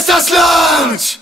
ist das Land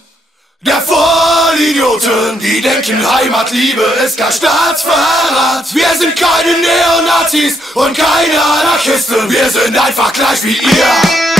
der Vollidioten, die denken Heimatliebe ist gar Staatsverrat. Wir sind keine Neonazis und keine Anarchisten, wir sind einfach gleich wie ihr.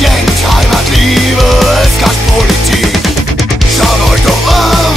Denkt, Heimatliebe ist gleich Politik. Schaut euch doch um,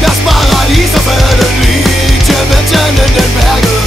das Paradies auf Erden liegt hier mitten in den Bergen.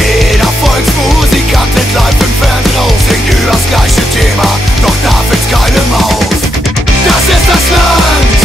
Jeder Volksmusikant in live im Fernsehen auf, singt über das gleiche Thema, doch da fällt's keinem auf. Das ist das Land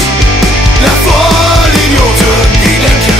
der Volksmusik. Idioten, die denken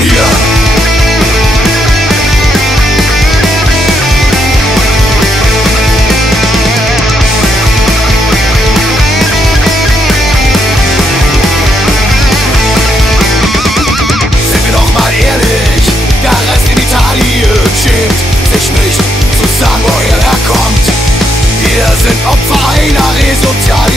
Von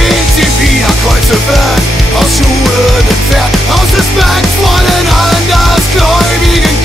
ihr Trottel wählt sie wieder Kreuze werden aus Schulen entfernt, aus Respekt vor den andersgläubigen.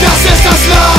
Das ist das Land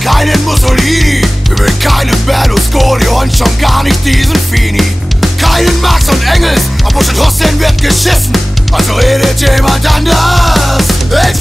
keinen Mussolini. Wir will keinen Berlusconi und schon gar nicht diesen Fini. Keinen Marx und Engels, aber schon trotzdem wird geschissen. Also redet jemand anders. Ins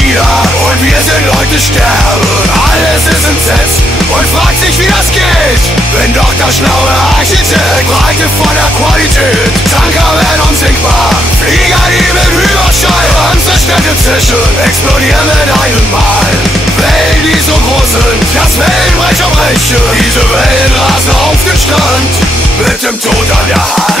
schön, explodieren mit einem Mal. Wellen, die so groß sind, dass Wellenbrecher brechen. Diese Wellen rasen auf den Strand, mit dem Tod an der Hand.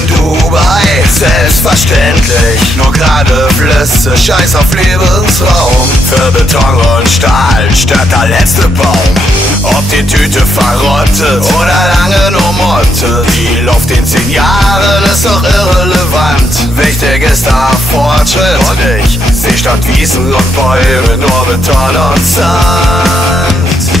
Selbstverständlich. Nur gerade Flüsse, scheiß auf Lebensraum. Für Beton und Stahl stört der letzte Baum. Ob die Tüte verrottet oder lange nur Motte. Die Luft in zehn Jahren ist doch irrelevant. Wichtig ist der Fortschritt. Und ich seh statt Wiesen und Bäume nur Beton und Sand.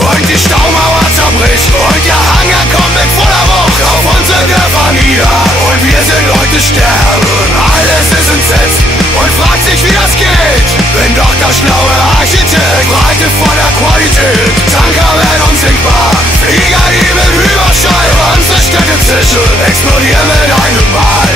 Und die Staumauer zerbricht Und der Hanger kommt mit voller Wucht. Auf unsere Dörfer nieder Und wir sind Leute sterben. Alles ist entsetzt Und fragt sich wie das geht. Bin doch der schlaue Architekt Breite voller Qualität. Tanker werden unsinkbar Flieger die mit Überschall Unsere Städte zischen. Explodieren mit einem Mal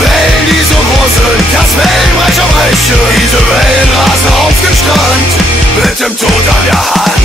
Wellen die so groß sind Das Wellenbrecher brechen. Diese Wellen rasen auf den Strand. Mit dem Tod an der Hand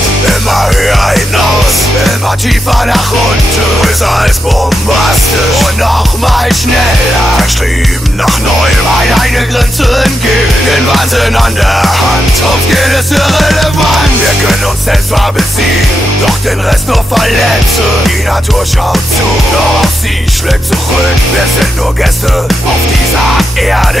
Immer höher hinaus, immer tiefer nach unten. Größer als bombastisch. Und noch mal schneller. Verstrieben nach Neuem, ein eine Grenze entgehen Den Wahnsinn an der Hand, auf geht es irrelevant. Wir können uns selbst zwar besiegen, doch den Rest nur verletzen. Die Natur schaut zu, doch sie schlägt zurück. Wir sind nur Gäste auf dieser Erde,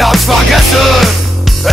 hab's vergessen.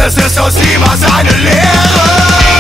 Es ist uns niemals eine Lehre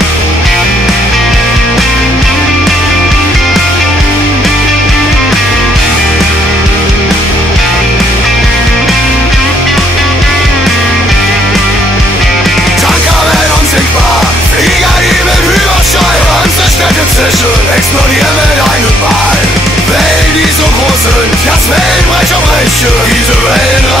Zischen Explodieren mit einem Mal Wellen, die so groß sind Das Wellenbrecher brechen Diese Wellen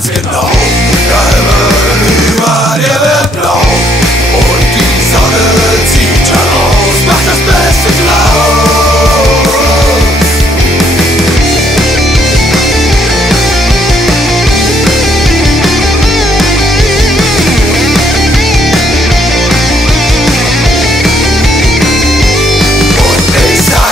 dir ganz genau, der Himmel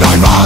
Nightmare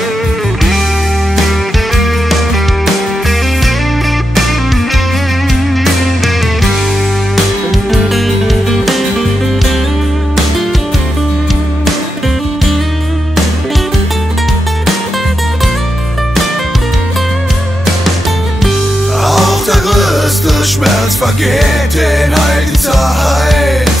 vergeht in die Zeit.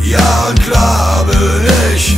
Ja und klar bin ich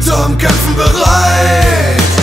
zum Kämpfen bereit.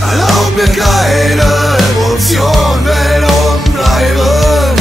Erlaub mir keine Emotion, will umbleiben.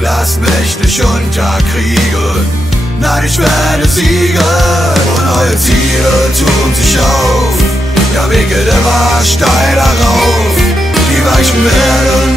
Lass mich nicht unterkriegen. Nein, ich werde siegen. Und neue Ziele tun sich auf. Der Weg geht immer steiler rauf. Die Weichen werden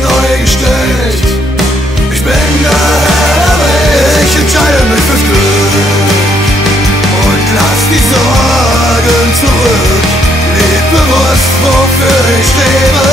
wofür ich lebe.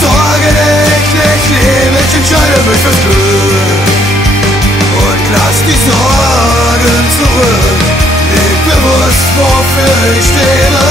Sorge nicht, ich lebe. Ich entscheide mich fürs Glück. Und lass die Sorgen zurück. Leb bewusst, wofür ich lebe.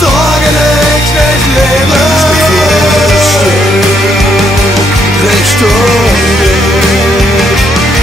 Sorge nicht, ich lebe. Richtung Glück.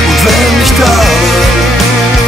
Und wenn ich da bin,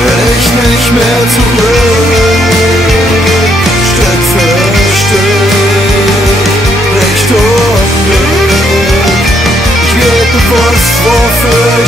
will ich nicht mehr zurück.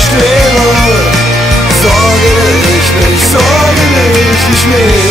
Ich lebe. Sorge nicht, nicht, sorge nicht, ich lebe.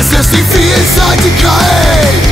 Es ist die Vielseitigkeit,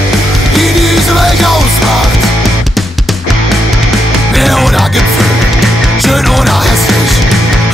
die diese Welt ausmacht. Meer oder Gipfel, schön oder hässlich,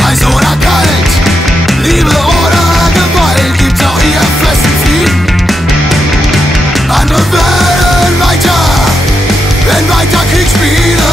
heiß oder kalt, Liebe oder Gewalt, gibt's auch hier festen Frieden. Andere werden weiter, wenn weiter Krieg spiele.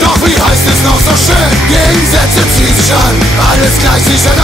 Doch wie heißt es noch so schön? Gegensätze ziehen sich an, alles gleich sich anders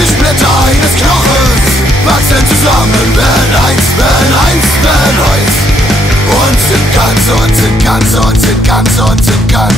die Splitter eines Knochens wachsen zusammen, werden eins, werden eins, werden eins. Und sind ganz und sind ganz und sind ganz und sind ganz.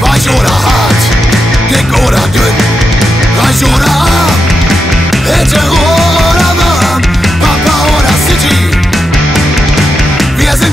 Weich oder hart, dick oder dünn, reich oder arm, hetero oder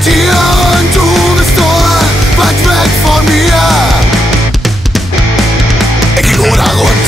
Und du bist dort, weit weg von mir. Eckig oder rund,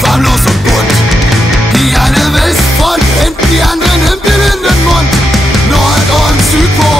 farbenlos und bunt. Die eine will von hinten, die andere nimmt den Mund. Nord- und Südpol,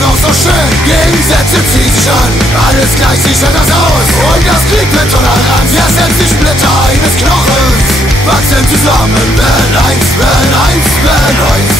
noch so schön. Gegensätze ziehen sich an, alles gleich sichert das aus. Und das Krieg mit Toleranz ersetzt die Splitter eines Knochens. Wachsen zusammen, wenn eins, wenn eins, wenn eins.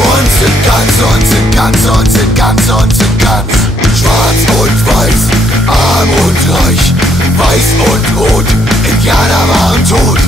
Und sind ganz, und sind ganz, und sind ganz, und sind ganz. Schwarz und weiß, arm und reich, weiß und rot, Indianer waren tot.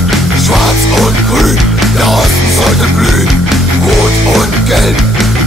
Schwarz und grün, der Osten sollte blühen. Rot und gelb,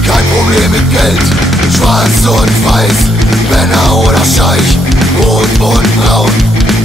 kein Problem mit Geld. Schwarz und weiß, Männer oder Scheich, Rot und Braun,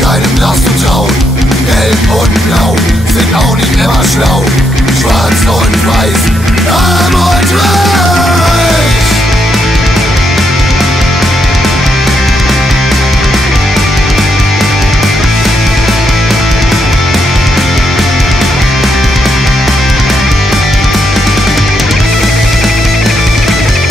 keinem darfst du trauen. Gelb und Blau sind auch nicht immer schlau. Schwarz und weiß, Arm und Reich.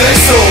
Pixel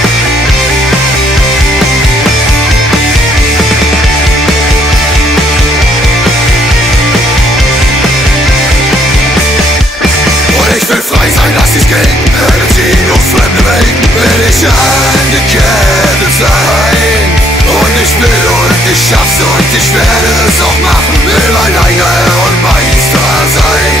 sein, lass dies gelten Hölle ziehen auf fremde Welten Will ich angekettet sein? Und ich will und ich schaff's und ich werde es auch machen. Will mein eigener Herr und Meister sein.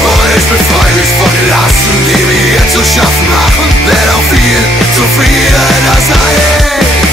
Und ich befreie mich von den Lasten, die mir zu schaffen machen. Werde auch viel zufriedener sein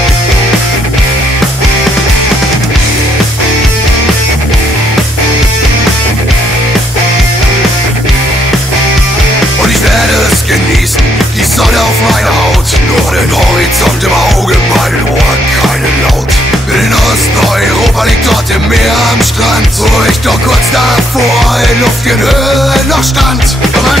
davor in luftigen Höhen noch stand. Und mein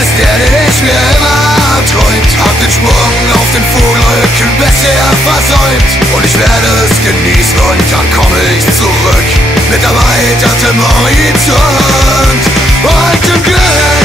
ist der, den ich mir immer träumt Hab den Sprung auf den Vogelrücken bisher versäumt. Und ich werde es genießen und dann komme ich zurück. Mit erweitertem Horizont. Und dem Glück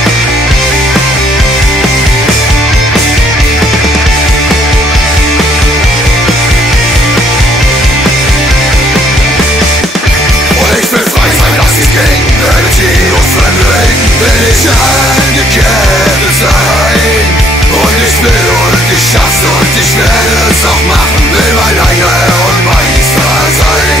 schaff's und ich werde es auch machen? Will mein Herr und Meister sein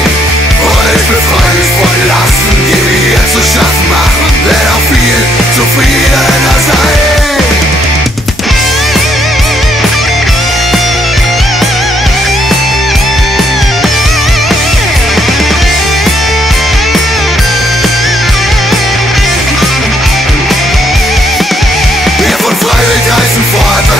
Und befreie mich von Lasten, die mir zu schaffen machen. Werde auch viel zufriedener sein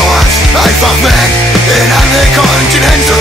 Ort. Einfach weg in andere Kontinente.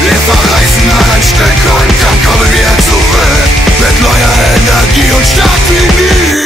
Wir verreisen an Stück und dann kommen wir zurück. Mit neuer Energie und stark wie nie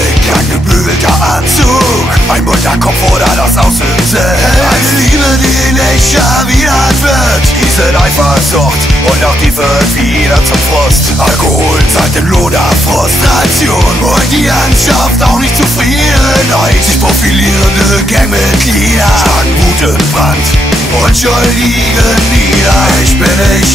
Blick, ein gebügelter Anzug. Ein bunter Kopf oder das Auslösen Eine Liebe, die nicht erwidert wird. Diese Eifersucht und auch die wird wieder zum Frust. Alkohol zeigt den Loder, Frustration. Und die Landschaft auch nicht Zufriedenheit Sich profilierende Gangmitglieder. Schlagen Wut in Brand und schuldigen nieder Ich bin nicht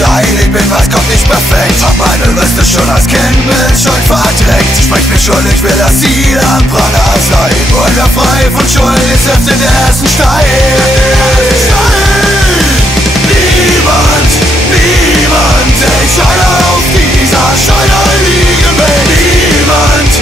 heilig, bin was kommt nicht perfekt. Hab meine Reste schon als Kind mit Schuld verdreckt Sprecht mir schuldig, ich will das Ziel am Pranger sein Und wer frei von Schuld ist, wirft den ersten Stein. Niemand, niemand, ich scheine auf dieser Scheine liegen will. Niemand,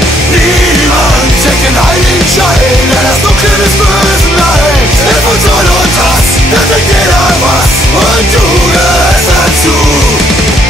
trägt den heiligen Schein Der das Dunkle des Bösen heilt uns und Hass, da trägt jeder was Und du gehörst dazu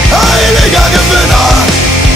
Heiliger Gewinner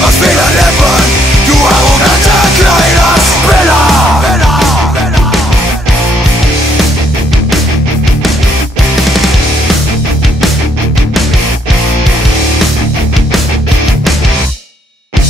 aus Fehlern Läppern Du arroganter kleiner Spinner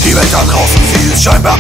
Die Welt da draußen, sie ist scheinbar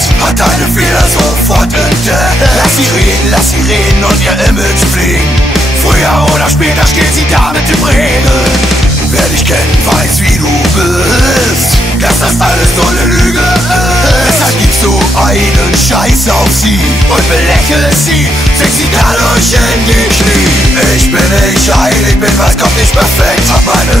perfekt Hat deine Fehler sofort entdeckt Lass sie reden, lass sie reden und ihr Image fliegen. Früher oder später steht sie da mit dem Regen Wer dich kennt, weiß wie du bist. Dass das alles nur eine Lüge ist. Deshalb gibst du einen Scheiß auf sie Und belächelst sie, zwingst sie dadurch in die Knie. Ich bin nicht heilig, bin was kommt nicht perfekt. Hab meine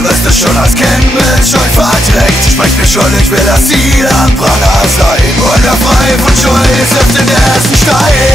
Liste schon als Kind mit Schuld verdreckt mir schuld, ich will das Ziel am Pranger sein. Und von Schuld ist, wirft den ersten Stein.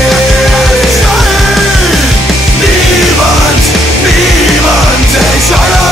Niemand, niemand, ich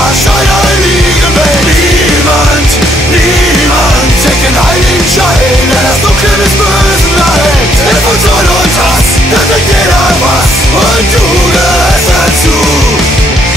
keiner soll niemand, niemand trägt den heiligen Schein, der das Dunkle des Bösen leitet. Hilf uns Sohn und Hass, da trägt jeder was und du gehörst dazu.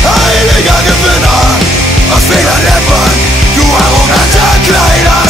Heiliger Gewinner aus Federn Läppern, du arroganter Kleider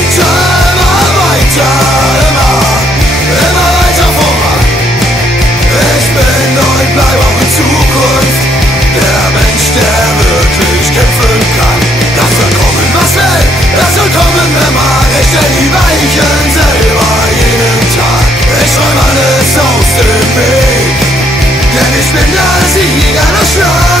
bin der Sieger der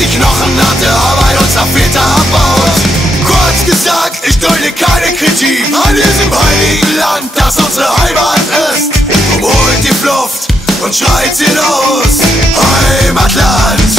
die knochenharte Arbeit unserer Väter erbaut Kurz gesagt, ich dulde keine Kritik. An diesem heiligen Land, das unsere Heimat ist. Umholt die Flucht und schreit sie los. Heimatland,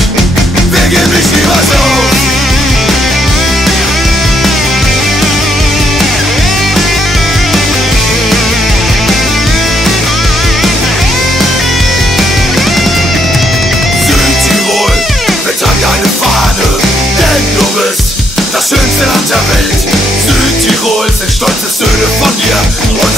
wir geben dich niemals auf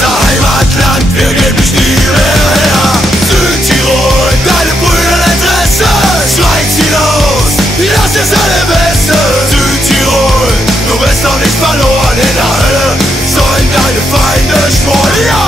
Unser Heimatland, wir geben dich nie mehr her. Südtirol, deine Brüder Adresse, schreit sie los. Das ist alle Beste. Südtirol, du bist noch nicht verloren in der Hölle. Sollen deine Feinde schmoren, ja!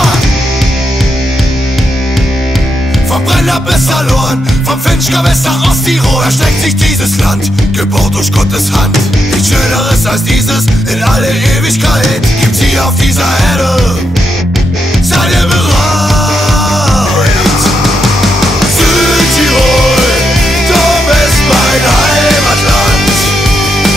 Vom Brenner bis verloren, vom Finchgau bis nach Osttirol erstreckt sich dieses Land, gebaut durch Gottes Hand. Nichts Schöneres als dieses in alle Ewigkeit gibt's hier auf dieser Erde.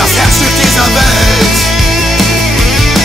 Das Herzstück dieser Welt,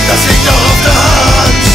das liegt auch auf der Hand.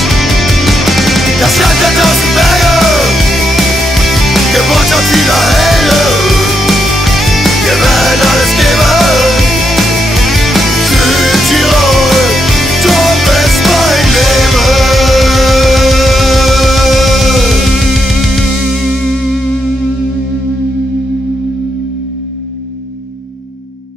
Das Land der tausend Berge. Geburt hat vieler Hände. Wir werden alles geben.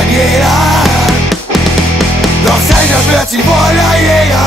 kann jeder. Doch selten schwört sie wohl ein Jäger.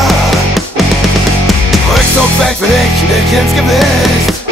Rückzug fällt für dich nicht ins Gewicht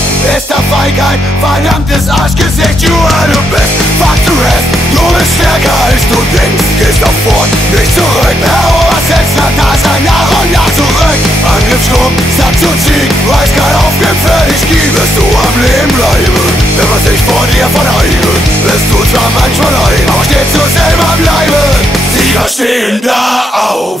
bester Feigheit, verdammtes Arschgesicht, you are the best, fuck the rest, du bist stärker als du denkst, gehst auf fort, nicht zurück, eroberst selbst nach da nach und nach zurück, Angriffssturm, satt zu ziehen, weiß kein Aufgeben für dich, gibest du am Leben bleiben, wenn man sich vor dir verneige bist du zwar manchmal ein, aber stets du selber bleiben, Sieger stehen da auf,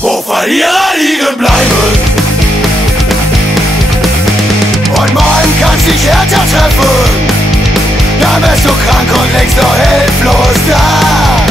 wo Verlierer liegen bleiben, und mein kannst dich härter treffen. Dann bist du krank und längst noch hilflos da.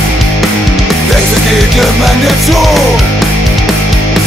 Denkst, es geht dem Ende zu.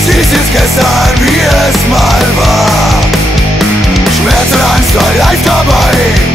Siehst jetzt gestern, wie es mal war. Schmerz und Angst war live dabei.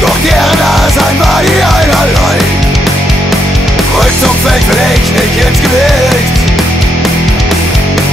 Doch deren Dasein war die einerlei. Rückzug fällt will ich nicht ins Gewicht.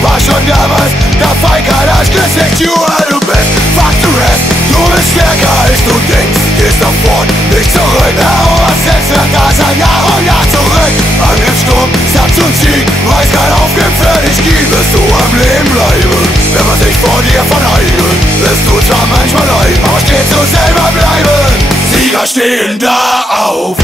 War schon damals. Der Feigheit als Gesicht Juan, du bist fuck the rest. Du bist stärker als du denkst. Gehst nach vorn, nicht zurück. Erobert Selbstwertdasein nach und nach zurück. Angriffssturm, Satz und Sieg. Weiß kein Aufgeben für dich. Gibt Wirst du am Leben bleiben. Wenn man sich vor dir verneigen Wirst du zwar manchmal leid Aber stets so selber bleiben. Sieger stehen da auf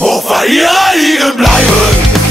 Hochverlierer liegen bleiben.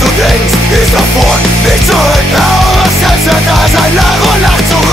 Du denkst nach vorn, nicht zurück. Du da sein, nach und nach zurück.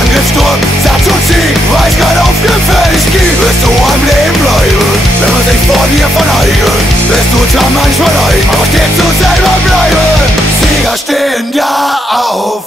Angriffssturm, Satz und Sieg Weiß grad auf gefährlich Gieb Wirst du am Leben bleiben? Wenn man sich vor dir verneigen Es tut zwar manchmal leid Aber stets du selber bleiben Sieger stehen ja auf.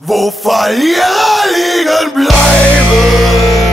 Wo Verlierer liegen bleiben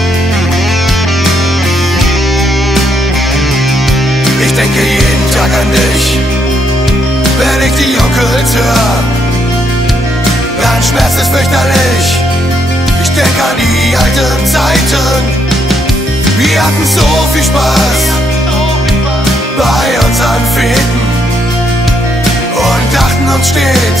uns steht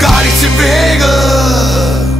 gar nichts im Wege.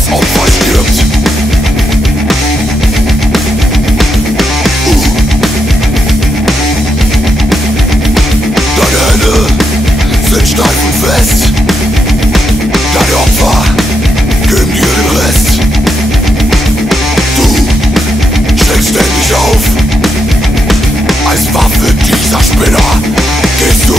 das unverschämt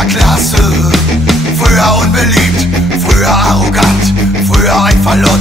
Der Klasse. Früher unbeliebt, früher arrogant, früher ein Verlott,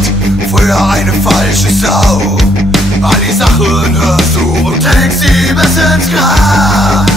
früher eine falsche Sau. All die Sachen hörst du und trägst sie bis ins Grab.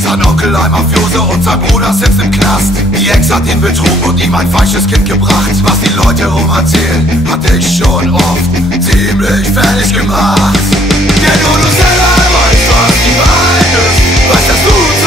Sein Onkel ein Mafiose und sein Bruder sitzt im Knast. Die Ex hat ihn betrogen und ihm ein falsches Kind gebracht. Was die Leute rum erzählen, hat dich schon oft ziemlich fertig gemacht. Denn nur du selber weißt, was die Wahrheit ist. Was das du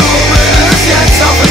chance of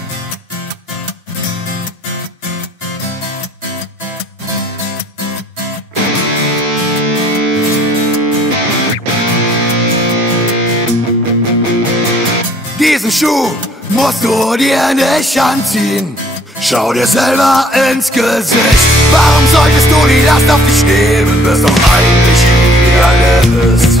Schuh musst du dir nicht anziehen. Schau dir selber ins Gesicht. Warum solltest du die Last auf dich nehmen? Bist doch eigentlich Idealist.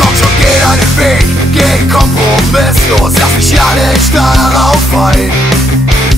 Komm schon, geh deinen Weg, geh kompromisslos. Lass mich ja nicht darauf ein.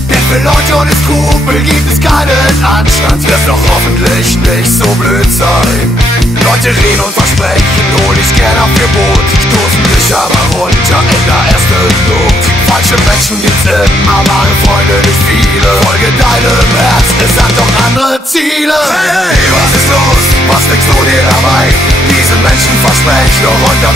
Denn für Leute ohne Skrupel gibt es keinen Anstand. Wirst doch hoffentlich nicht so blöd sein. Leute reden und versprechen, hol dich gern auf ihr Boot. Stoßen dich aber runter in der ersten Not. Falsche Menschen gibt's immer, wahre Freunde nicht viele. Folge deinem Herz, es hat doch andere Ziele. Hey, hey, was ist los? Was denkst du dir dabei? Diese Menschen versprechen, doch unterm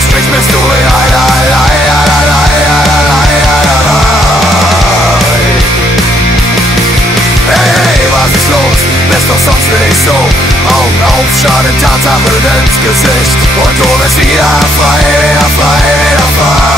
Strich bist du ja, ja, ja, ja, ja, bist doch sonst nicht so. Augen auf, schau den Tatsachen ins Gesicht. Und du bist wieder frei, wieder frei, wieder frei.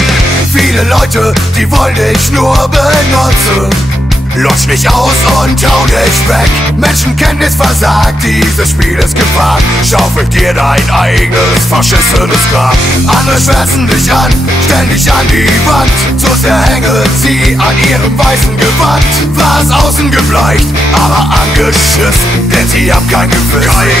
Viele Leute, die wollen dich nur benutzen. Lutsch mich aus und hau dich weg. Menschenkenntnis versagt, dieses Spiel ist gewagt. Schaufel dir dein eigenes verschissenes Grab. Andere schwärzen dich an, ständig an die Wand. So sehr hängen sie an ihrem weißen Gewand. War es außen gebleicht, aber angeschissen, denn sie haben kein Gewissen. Kein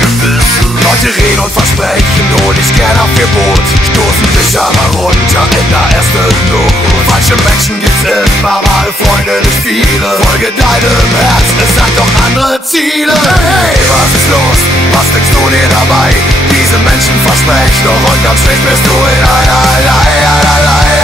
Gewissen. Leute reden und versprechen, hol dich gern auf ihr Boot. Stoßen dich aber runter in der ersten Not. Falsche Menschen gibt's immer, mal Freunde nicht viele. Folge deinem Herz, es hat doch andere Ziele Hey, was ist los? Was denkst du dir dabei? Diese Menschen versprechen doch unterm Strich bist du in einer Lei, Hey,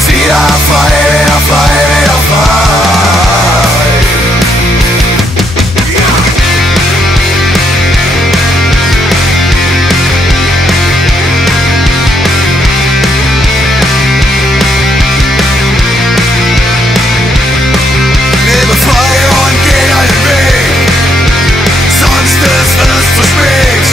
Und du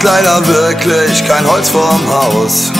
hat leider wirklich kein Holz vorm Haus.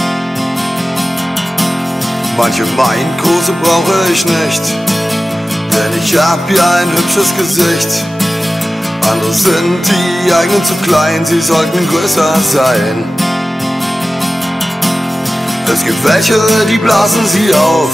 Manche meinen, brauche ich nicht, denn ich hab ja ein hübsches Gesicht. Andere sind die eigenen zu klein, sie sollten größer sein. Es gibt welche, die blasen sie auf,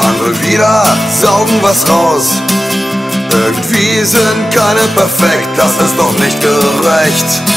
andere wieder saugen was raus. Irgendwie sind keine perfekt, das ist doch nicht gerecht.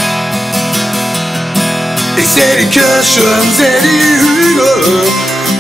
Ich seh die Kirschen, seh die Hügel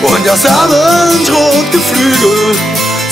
und das abendrot Geflügel.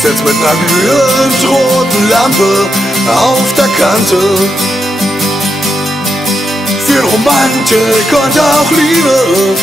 Sitz mit ner glühend roten Lampe auf der Kante. Für Romantik und auch Liebe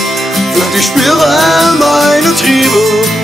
wird ich spüre meine Triebe.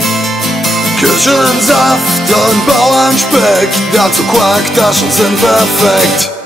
Kirschensaft und Bauernspeck, dazu Quarktaschen sind perfekt.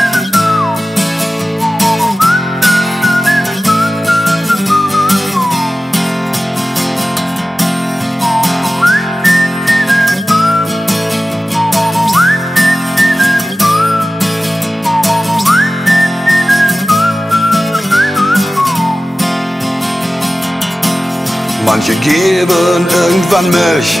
Geben irgendwann Milch,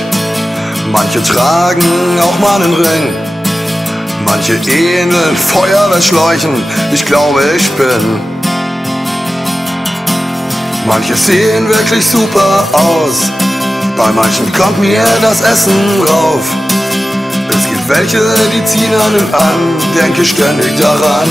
manche tragen auch mal einen Ring. Manche ähneln Feuerwehrschläuchen, ich glaube ich bin. Manche sehen wirklich super aus, bei manchen kommt mir das Essen rauf. Es gibt welche, die ziehen einen an, denke ständig daran.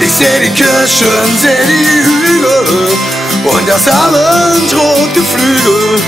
Ich seh die Kirschen, seh die Hügel und das abendrot Geflügel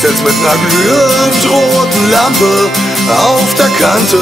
sitzt mit ner glühend roten Lampe auf der Kante.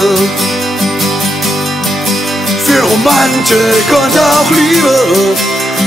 Für Romantik und auch Liebe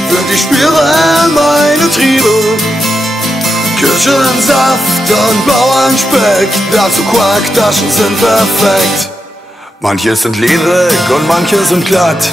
wird die spüre meine Triebe. Kirschensaft und Bauernspeck, dazu Quarktaschen sind perfekt. Manche sind ledrig und manche sind glatt,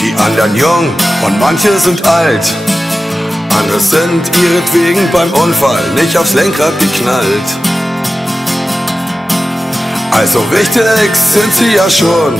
die anderen jung und manche sind alt. Andere sind ihretwegen beim Unfall nicht aufs Lenkrad geknallt. Also wichtig sind sie ja schon.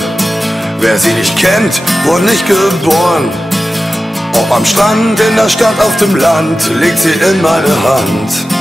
Wer sie nicht kennt, wurde nicht geboren. Ob am Strand, in der Stadt, auf dem Land, legt sie in meine Hand.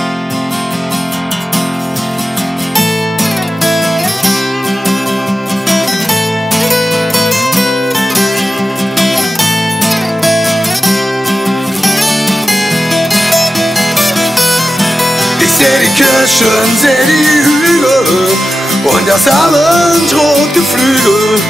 Seh die Kirschen, seh die Hügel und das abendrot Geflügel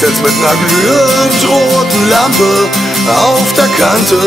sitzt mit ner glühend roten Lampe auf der Kante.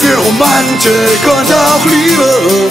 Für Romantik und auch Liebe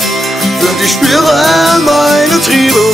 wird ich spüre meine Triebe.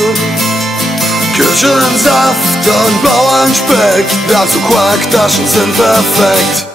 Kirschensaft und Bauernspeck, dazu Quarktaschen sind perfekt.